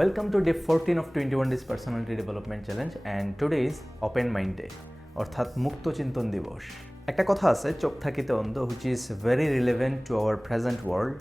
Welcome to day 14 of 21 Days Personality Development Challenge and today is Open Mind Day, অর্থাৎ মুক্ত চিন্তন দিবস। একটা কথা আছে, চোখ থাকিতে অন্ধ which is very relevant to our present world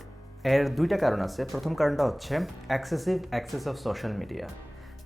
এর দুইটা কারণ আছে। প্রথম কারণটা হচ্ছে excessive access of social media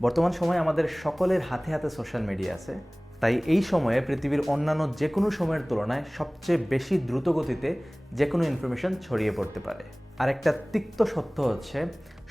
বর্তমান সময়ে আমাদের সকলের হাতে হাতে সোশ্যাল মিডিয়া আছে। তাই এই সময়ে পৃথিবীর অন্যান্য যে কোনো সময়ের তুলনায় সবচেয়ে বেশি দ্রুত গতিতে যে কোনো ইনফরমেশন ছড়িয়ে পড়তে পারে। আর একটা তিক্ত সত্য হচ্ছে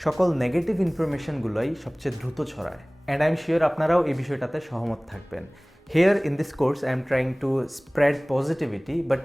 সকল নেগেটিভ ইনফরমেশনগুলোই সবচেয়ে দ্রুত ছড়ায়। অ্যান্ড আই এম শিওর আপনারাও এই বিষয়টাতে সহমত থাকবেন। Here in this course I am trying to spread positivity but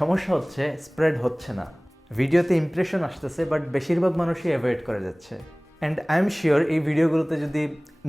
সমস্যা হচ্ছে স্প্রেড হচ্ছে না। ভিডিওতে ইমপ্রেশন আসতেছে বাট বেশিরভাগ মানুষই অ্যাভয়েড করে যাচ্ছে। অ্যান্ড আই এম শিওর এই ভিডিওগুলোতে যদি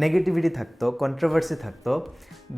নেগেটিভিটি থাকতো কন্ট্রোভার্সি থাকতো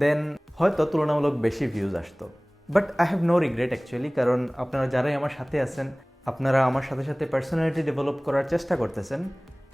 দেন হয়তো তুলনামূলক বেশি ভিউজ আসতো। But I have no regret actually কারণ আপনারা যারাই আমার সাথে আছেন, আপনারা আমার সাথে সাথে পার্সোনালিটি ডেভেলপ করার চেষ্টা করতেছেন।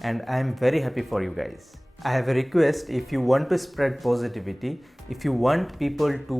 And I am very happy for you guys I have a request if you want to spread positivity, if you want people to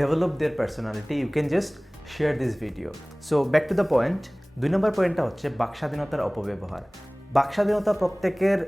develop their personality, you can just share this video. So back to the point, দুই নম্বর পয়েন্টটা হচ্ছে বাকস্বাধীনতার অপব্যবহার। বাকস্বাধীনতা প্রত্যেকের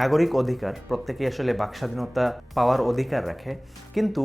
নাগরিক অধিকার প্রত্যেকেই আসলে বাকস্বাধীনতা পাওয়ার অধিকার রাখে। কিন্তু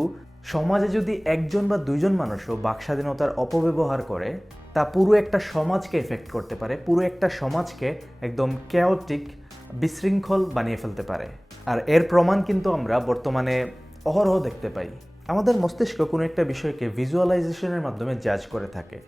সমাজে যদি একজন বা দুইজন মানুষও বাকস্বাধীনতার অপব্যবহার করে তা পুরো একটা সমাজকে এফেক্ট করতে পারে, পুরো একটা সমাজকে একদম ক্যাওটিক বিশৃঙ্খল বানিয়ে ফেলতে পারে। আর এর প্রমাণ কিন্তু আমরা বর্তমানে অহরহ দেখতে পাই। আমাদের মস্তিষ্ক কোনো একটা বিষয়কে ভিজুয়ালাইজেশনের মাধ্যমে জাজ করে থাকে।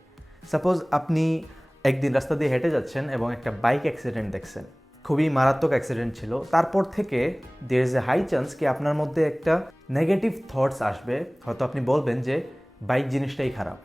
সাপোজ আপনি একদিন রাস্তা দিয়ে হেঁটে যাচ্ছেন এবং একটা বাইক অ্যাক্সিডেন্ট দেখছেন। খুবই মারাত্মক অ্যাক্সিডেন্ট ছিল। তারপর থেকে there is a high chance কি আপনার মধ্যে একটা নেগেটিভ থটস আসবে। হয়তো আপনি বলবেন যে বাইক জিনিসটাই খারাপ।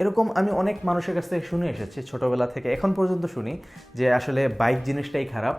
এরকম আমি অনেক মানুষের কাছ থেকে শুনে এসেছি ছোটবেলা থেকে। এখন পর্যন্ত শুনি যে আসলে বাইক জিনিসটাই খারাপ।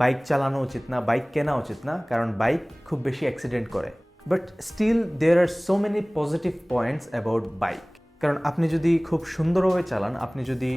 বাইক চালানো উচিত না, বাইক কেনা উচিত না, কারণ বাইক খুব বেশি অ্যাক্সিডেন্ট করে। But still there are so many positive points about bike কারণ আপনি যদি খুব সুন্দরভাবে চালান, আপনি যদি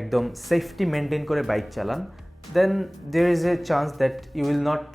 একদম সেফটি মেনটেন করে বাইক চালান then there is a chance that you will not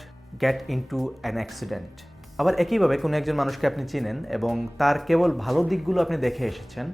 get into an accident আবার একইভাবে কোনো একজন মানুষকে আপনি চিনেন এবং তার কেবল ভালো দিকগুলো আপনি দেখে এসেছেন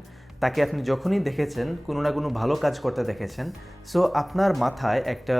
তাকে আপনি যখনই দেখেছেন, কোনো না কোনো ভালো কাজ করতে দেখেছেন সো আপনার মাথায় একটা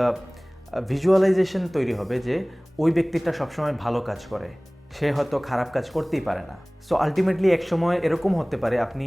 ভিজুয়ালাইজেশন তৈরি হবে যে ওই ব্যক্তিটা সবসময় ভালো কাজ করে। সে হয়তো খারাপ কাজ করতেই পারে না। সো আলটিমেটলি একসময় এরকম হতে পারে, আপনি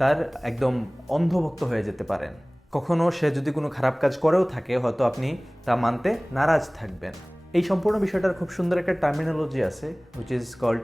তার একদম অন্ধভক্ত হয়ে যেতে পারেন। কখনো সে যদি কোনো খারাপ কাজ করেও থাকে, হয়তো আপনি তা মানতে নারাজ থাকবেন। এই সম্পূর্ণ বিষয়টার খুব সুন্দর একটা টার্মিনোলজি আছে which is called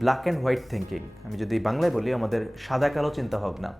black and white thinking আমি যদি বাংলায় বলি, আমাদের সাদা কালো চিন্তাভাবনা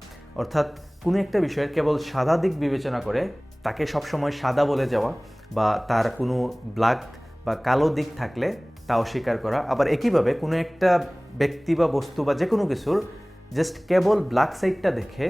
অর্থাৎ কোনো একটা বিষয়ের কেবল সাদা দিক বিবেচনা করে তাকে সবসময় সাদা বলে যাওয়া বা তার কোনো ব্ল্যাক বা কালো দিক থাকলে তা অস্বীকার করা। আবার একইভাবে কোনো একটা ব্যক্তি বা বস্তু বা যে কোনো কিছুর জাস্ট কেবল ব্ল্যাক সাইডটা দেখে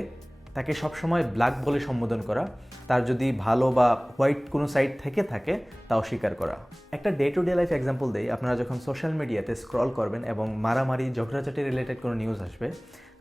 তাকে সবসময় ব্ল্যাক বলে সম্বোধন করা। তার যদি ভালো বা হোয়াইট কোনো সাইড থেকে থাকে তা অস্বীকার করা। একটা day to day life example দেই, আপনারা যখন সোশ্যাল মিডিয়াতে স্ক্রল করবেন এবং মারামারি, ঝগড়াঝাটি রিলেটেড কোনো নিউজ আসবে,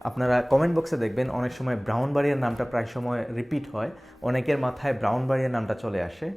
আপনারা কমেন্ট বক্সে দেখবেন অনেক সময় ব্রাউন ব্রাউনবাড়িয়ার নামটা প্রায় সময় রিপিট হয়, অনেকের মাথায় ব্রাউন ব্রাউনবাড়িয়ার নামটা চলে আসে।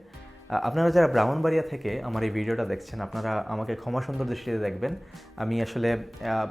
আপনারা যারা ব্রাউনবাড়িয়া থেকে আমার এই ভিডিওটা দেখছেন, আপনারা আমাকে ক্ষমা সুন্দর দৃষ্টিতে দেখবেন। আমি আসলে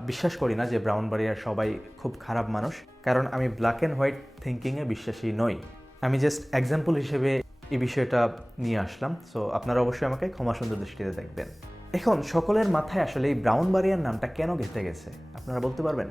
বিশ্বাস করি না যে ব্রাউনবাড়িয়ার সবাই খুব খারাপ মানুষ, কারণ আমি ব্ল্যাক অ্যান্ড হোয়াইট থিঙ্কিংয়ে বিশ্বাসী নই। আমি জাস্ট এক্সাম্পল হিসেবে এই বিষয়টা নিয়ে আসলাম। সো আপনারা অবশ্যই আমাকে ক্ষমা সুন্দর দৃষ্টিতে দেখবেন। এখন, সকলের মাথায় আসলে এই ব্রাউনবাড়িয়ার নামটা কেন গেঁথে গেছে? আপনারা বলতে পারবেন?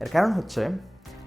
এর কারণ হচ্ছে,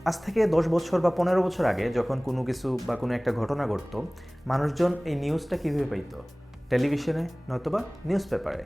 আজ থেকে দশ বছর বা পনেরো বছর আগে যখন কোনো কিছু বা কোনো একটা ঘটনা ঘটতো, মানুষজন এই নিউজটা কীভাবে পাইত? টেলিভিশনে নয়তোবা নিউজ পেপারে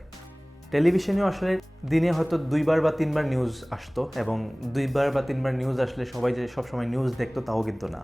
টেলিভিশনেও আসলে দিনে হয়তো দুইবার বা তিনবার নিউজ আসতো এবং দুইবার বা তিনবার নিউজ আসলে সবাই যে সবসময় নিউজ দেখতো তাও কিন্তু না।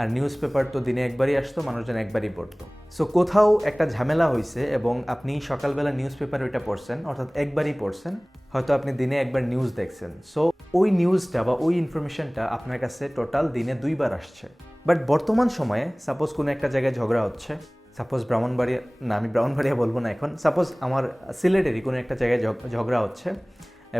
আর নিউজ পেপার তো দিনে একবারই আসতো, মানুষজন একবারই পড়তো। সো কোথাও একটা ঝামেলা হয়েছে এবং আপনি সকালবেলা নিউজ পেপার ওইটা পড়ছেন, অর্থাৎ একবারই পড়ছেন, হয়তো আপনি দিনে একবার নিউজ দেখছেন। সো ওই নিউজটা বা ওই ইনফরমেশনটা আপনার কাছে টোটাল দিনে দুইবার আসছে। বাট বর্তমান সময়ে সাপোজ কোনো একটা জায়গায় ঝগড়া হচ্ছে সাপোজ ব্রাহ্মণবাড়িয়া না, আমি ব্রাহ্মণবাড়িয়া বলব না এখন সাপোজ আমার সিলেটেরই কোনো একটা জায়গায় ঝগড়া হচ্ছে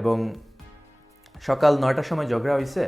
এবং সকাল নয়টার সময় ঝগড়া হয়েছে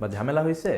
বা ঝামেলা হয়েছে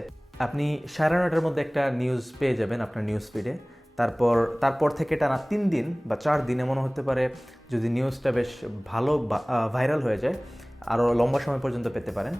আপনি সাড়ে নটার মধ্যে একটা নিউজ পেয়ে যাবেন আপনার নিউজ ফিডে তারপর তারপর থেকে টানা তিন দিন বা চার দিনে মনে হতে পারে যদি নিউজটা বেশ ভালো ভাইরাল হয়ে যায় আরও লম্বা সময় পর্যন্ত পেতে পারেন।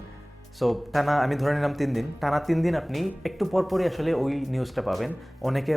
সো টানা, আমি ধরে নিলাম তিন দিন। টানা তিন দিন আপনি একটু পরপরই আসলে ওই নিউজটা পাবেন। অনেকে,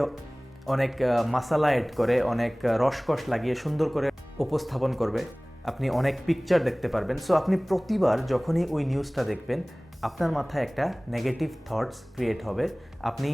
অনেক মাসালা অ্যাড করে, অনেক রসকস লাগিয়ে সুন্দর করে উপস্থাপন করবে। আপনি অনেক পিকচার দেখতে পারবেন। সো আপনি প্রতিবার যখনই ওই নিউজটা দেখবেন আপনার মাথায় একটা নেগেটিভ থটস ক্রিয়েট হবে। আপনি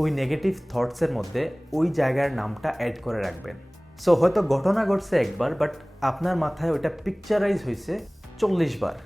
ওই নেগেটিভ থটসের মধ্যে ওই জায়গার নামটা অ্যাড করে রাখবেন। সো হয়তো ঘটনা ঘটছে একবার বাট আপনার মাথায় ওইটা পিকচারাইজ হয়েছে চল্লিশ বার।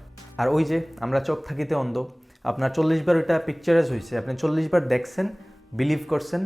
আর ওই যে আমরা চোখ থাকিতে অন্ধ, আপনার চল্লিশ বার ওইটা পিকচারাইজ হয়েছে। আপনি চল্লিশ বার দেখছেন বিলিভ করছেন,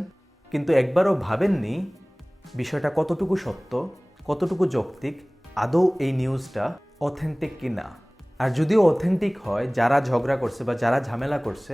কিন্তু একবারও ভাবেননি বিষয়টা কতটুকু সত্য, কতটুকু যৌক্তিক, আদৌ এই নিউজটা অথেন্টিক কি না আর যদিও অথেন্টিক হয়, যারা ঝগড়া করছে বা যারা ঝামেলা করছে,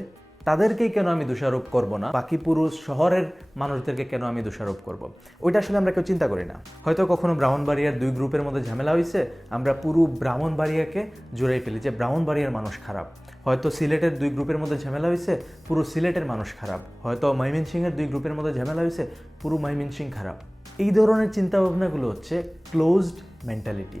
তাদেরকেই কেন আমি দোষারোপ করব না? বাকি পুরুষ শহরের মানুষদেরকে কেন আমি দোষারোপ করব? ওইটা আসলে আমরা কেউ চিন্তা করি না। হয়তো কখনো ব্রাহ্মণবাড়িয়ার দুই গ্রুপের মধ্যে ঝামেলা হয়েছে, আমরা পুরো ব্রাহ্মণবাড়িয়াকে জুড়াই ফেলি যে ব্রাহ্মণবাড়িয়ার মানুষ খারাপ। হয়তো সিলেটের দুই গ্রুপের মধ্যে ঝামেলা হয়েছে, পুরো সিলেটের মানুষ খারাপ। হয়তো ময়মনসিংহের দুই গ্রুপের মধ্যে ঝামেলা হয়েছে, পুরো ময়মনসিং খারাপ। এই ধরনের চিন্তা ভাবনাগুলো হচ্ছে ক্লোজড মেন্টালিটি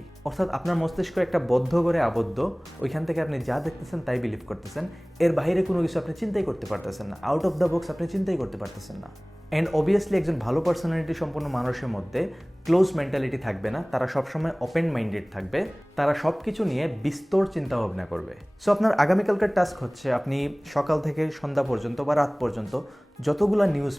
অর্থাৎ আপনার মস্তিষ্ক একটা বদ্ধ করে আবদ্ধ, ওইখান থেকে আপনি যা দেখতেছেন তাই বিলিভ করতেছেন। এর বাইরে কোনো কিছু আপনি চিন্তাই করতে পারতেছেন না। আউট অফ দ্য বক্স আপনি চিন্তাই করতে পারতেছেন না। অ্যান্ড অবভিয়াসলি একজন ভালো পার্সোনালিটি সম্পন্ন মানুষের মধ্যে ক্লোজ মেন্টালিটি থাকবে না। তারা সবসময় ওপেন মাইন্ডেড থাকবে। তারা সব কিছু নিয়ে বিস্তর চিন্তা ভাবনা করবে। সো আপনার আগামীকালকার টাস্ক হচ্ছে আপনি সকাল থেকে সন্ধ্যা পর্যন্ত বা রাত পর্যন্ত যতগুলা নিউজ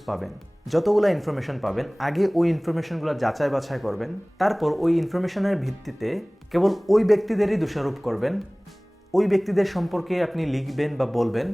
পাবেন, যতগুলো ইনফরমেশন পাবেন, আগে ওই ইনফরমেশনগুলো যাচাই বাছাই করবেন। তারপর ওই ইনফরমেশনের ভিত্তিতে কেবল ওই ব্যক্তিদেরই দোষারোপ করবেন। ওই ব্যক্তিদের সম্পর্কে আপনি লিখবেন বা বলবেন,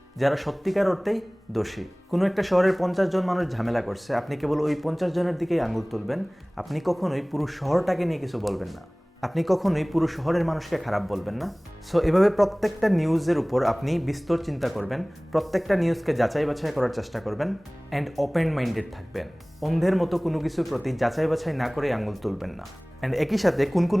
যারা সত্যিকার অর্থেই দোষী। কোনো একটা শহরের পঞ্চাশ জন মানুষ ঝামেলা করছে, আপনি কেবল ওই পঞ্চাশ জনের দিকেই আঙুল তুলবেন। আপনি কখনোই পুরো শহরটাকে নিয়ে কিছু বলবেন না। আপনি কখনোই পুরো শহরের মানুষকে খারাপ বলবেন না। সো এভাবে প্রত্যেকটা নিউজের উপর আপনি বিস্তর চিন্তা করবেন, প্রত্যেকটা নিউজকে যাচাই বাছাই করার চেষ্টা করবেন অ্যান্ড ওপেন মাইন্ডেড থাকবেন। অন্ধের মতো কোনো কিছুর প্রতি যাচাই বাছাই না করে আঙুল তুলবেন না। অ্যান্ড একই সাথে কোন কোন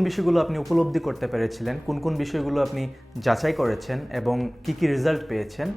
বিষয়গুলো আপনি উপলব্ধি করতে পেরেছিলেন, কোন কোন বিষয়গুলো আপনি যাচাই করেছেন এবং কি কি রেজাল্ট পেয়েছেন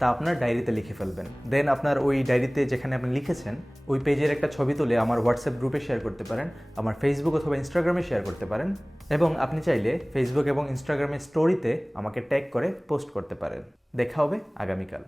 তা আপনার ডায়েরিতে লিখে ফেলবেন। দেন আপনার ওই ডায়েরিতে যেখানে আপনি লিখেছেন, ওই পেজের একটা ছবি তুলে আমার হোয়াটসঅ্যাপ গ্রুপে শেয়ার করতে পারেন, আমার ফেসবুক অথবা ইনস্টাগ্রামে শেয়ার করতে পারেন এবং আপনি চাইলে ফেসবুক এবং ইনস্টাগ্রামের স্টোরিতে আমাকে ট্যাগ করে পোস্ট করতে পারেন। দেখা হবে আগামীকাল।